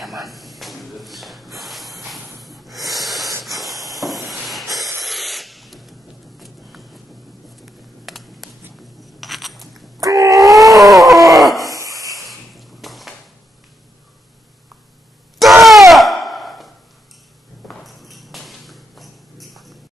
Hermann.